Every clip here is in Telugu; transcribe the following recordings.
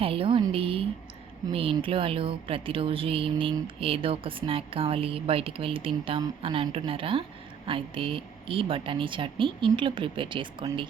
హలో అండి. మీ ఇంట్లో వాళ్ళు ప్రతిరోజు ఈవినింగ్ ఏదో ఒక స్నాక్ కావాలి బయటికి వెళ్ళి తింటాం అని అంటున్నారా? అయితే ఈ బఠానీ చట్నీ ఇంట్లో ప్రిపేర్ చేసుకోండి.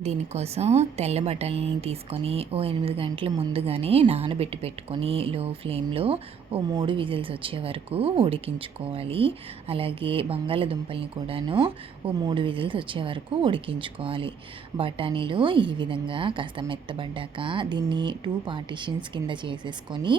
దీనికోసం తెల్ల బట్టలని తీసుకొని ఓ ఎనిమిది గంటల ముందుగానే నానబెట్టి పెట్టుకొని లో ఫ్లేమ్లో ఓ మూడు విజిల్స్ వచ్చే వరకు ఉడికించుకోవాలి. అలాగే బంగాళదుంపల్ని కూడాను ఓ మూడు విజిల్స్ వచ్చే వరకు ఉడికించుకోవాలి. బఠానీలు ఈ విధంగా కాస్త మెత్తబడ్డాక దీన్ని టూ పార్టిషన్స్ కింద చేసేసుకొని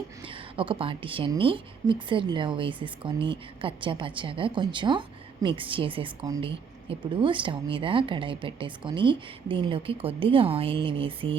ఒక పార్టిషన్ని మిక్సర్లో వేసేసుకొని కచ్చా పచ్చాగా కొంచెం మిక్స్ చేసేసుకోండి. ఇప్పుడు స్టవ్ మీద కడాయి పెట్టేసుకొని దీనిలోకి కొద్దిగా ఆయిల్ని వేసి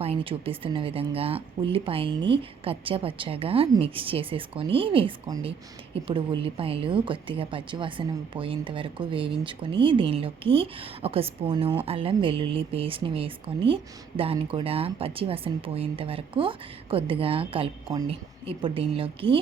పైన చూపిస్తున్న విధంగా ఉల్లిపాయల్ని కచ్చపచ్చగా మిక్స్ చేసేసుకొని వేసుకోండి. ఇప్పుడు ఉల్లిపాయలు కొద్దిగా పచ్చివాసన పోయేంత వరకు వేయించుకొని దీనిలోకి ఒక స్పూను అల్లం వెల్లుల్లి పేస్ట్ని వేసుకొని దాన్ని కూడా పచ్చివాసన పోయేంత వరకు కొద్దిగా కలుపుకోండి. ఇప్పుడు దీనిలోకి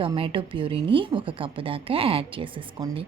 టొమాటో ప్యూరీని ఒక కప్పు దాకా యాడ్ చేసేసుకోండి.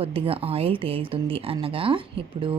కొద్దిగా ఆయిల్ తేలుతుంది అనగా ఇప్పుడు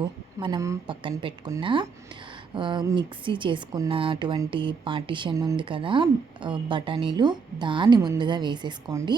మనం పక్కన పెట్టుకున్న మిక్సీ చేసుకున్నటువంటి పార్టిషన్ ఉంది కదా బఠానీలు దాన్ని ముందుగా వేసేసుకోండి.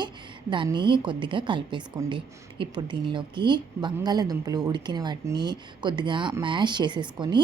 దాన్ని కొద్దిగా కలిపేసుకోండి. ఇప్పుడు దీనిలోకి బంగాళదుంపలు ఉడికిన వాటిని కొద్దిగా మ్యాష్ చేసేసుకొని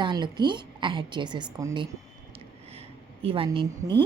దానిలోకి యాడ్ చేసేసుకోండి. ఇవన్నింటినీ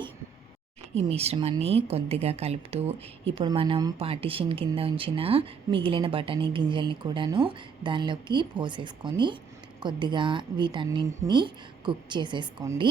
ఈ మిశ్రమాన్ని కొద్దిగా కలుపుతూ ఇప్పుడు మనం పార్టిషన్ కింద ఉంచిన మిగిలిన బఠానీ గింజల్ని కూడాను దానిలోకి పోసేసుకొని కొద్దిగా వీటన్నింటినీ కుక్ చేసేసుకోండి.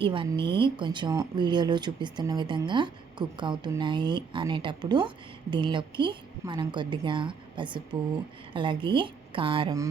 ఇవన్నీ కొంచెం వీడియోలో చూపిస్తున్న విధంగా కుక్ అవుతున్నాయి అనేటప్పుడు దీనిలోకి మనం కొద్దిగా పసుపు అలాగే కారం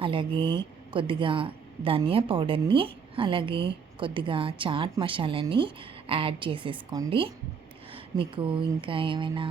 అలాగే కొద్దిగా ధనియా పౌడర్ని అలాగే కొద్దిగా చాట్ మసాలాని యాడ్ చేసేసుకోండి. మీకు ఇంకా ఏమైనా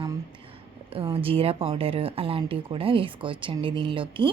జీరా పౌడర్ అలాంటివి కూడా వేసుకోవచ్చండి దీనిలోకి.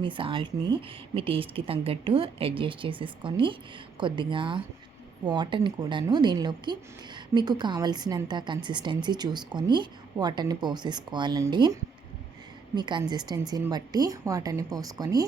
మీ సాల్ట్ని మీ టేస్ట్కి తగ్గట్టు అడ్జస్ట్ చేసేసుకొని కొద్దిగా వాటర్ని కూడాను దీనిలోకి మీకు కావలసినంత కన్సిస్టెన్సీ చూసుకొని వాటర్ని పోసేసుకోవాలండి. మీ కన్సిస్టెన్సీని బట్టి వాటర్ని పోసుకొని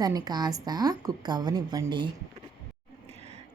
దాన్ని కాస్త కుక్ అవ్వనివ్వండి.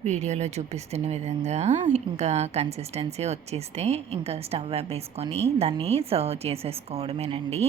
వీడియోలో చూపిస్తున్న విధంగా ఇంకా కన్సిస్టెన్సీ వచ్చేస్తే ఇంకా స్టవ్ వేసుకొని దాన్ని సర్వ్ చేసేసుకోవడమేనండి.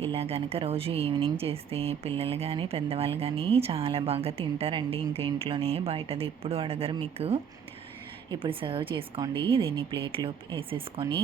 ఇలా కనుక రోజు ఈవినింగ్ చేస్తే పిల్లలు కానీ పెద్దవాళ్ళు కానీ చాలా బాగా తింటారండి. ఇంకా ఇంట్లోనే బయటది ఎప్పుడు అడగరు మీకు. ఇప్పుడు సర్వ్ చేసుకోండి. దీన్ని ప్లేట్లో వేసేసుకొని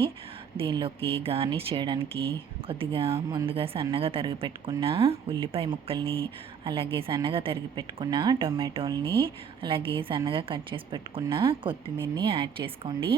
దీనిలోకి గార్నిష్ చేయడానికి కొద్దిగా ముందుగా సన్నగా తరిగి పెట్టుకున్న ఉల్లిపాయ ముక్కల్ని అలాగే సన్నగా తరిగి పెట్టుకున్న టొమాటోల్ని అలాగే సన్నగా కట్ చేసి పెట్టుకున్న కొత్తిమీరని యాడ్ చేసుకోండి.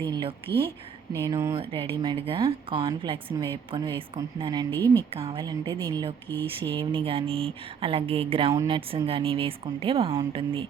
దీనిలోకి నేను రెడీమేడ్గా కార్న్ ఫ్లెక్స్ని వేపుకొని వేసుకుంటున్నానండి. మీకు కావాలంటే దీనిలోకి షేవ్ని కానీ అలాగే గ్రౌండ్ నట్స్ కానీ వేసుకుంటే బాగుంటుంది.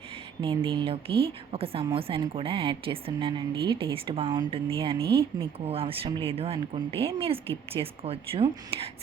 నేను దీనిలోకి ఒక సమోసాని కూడా యాడ్ చేస్తున్నానండి. టేస్ట్ బాగుంటుంది అని మీకు అవసరం లేదు అనుకుంటే మీరు స్కిప్ చేసుకోవచ్చు.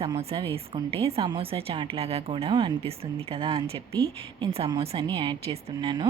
సమోసా వేసుకుంటే సమోసా చాట్ లాగా కూడా అనిపిస్తుంది కదా అని చెప్పి నేను సమోసాని యాడ్ చేస్తున్నాను.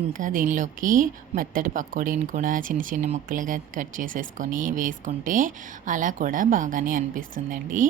ఇంకా దీనిలోకి మెత్తటి పకోడీని కూడా చిన్న చిన్న ముక్కలుగా కట్ చేసేసుకొని వేసుకుంటే అలా కూడా బాగానే అనిపిస్తుందండి.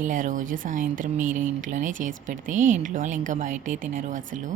ఇలా రోజు సాయంత్రం మీరు ఇంట్లోనే చేసి పెడితే ఇంట్లో వాళ్ళు ఇంకా బయటే తినరు అసలు.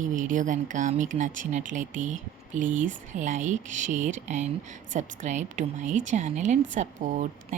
ఈ వీడియో కనుక మీకు నచ్చినట్లయితే please like share and subscribe to my channel and support.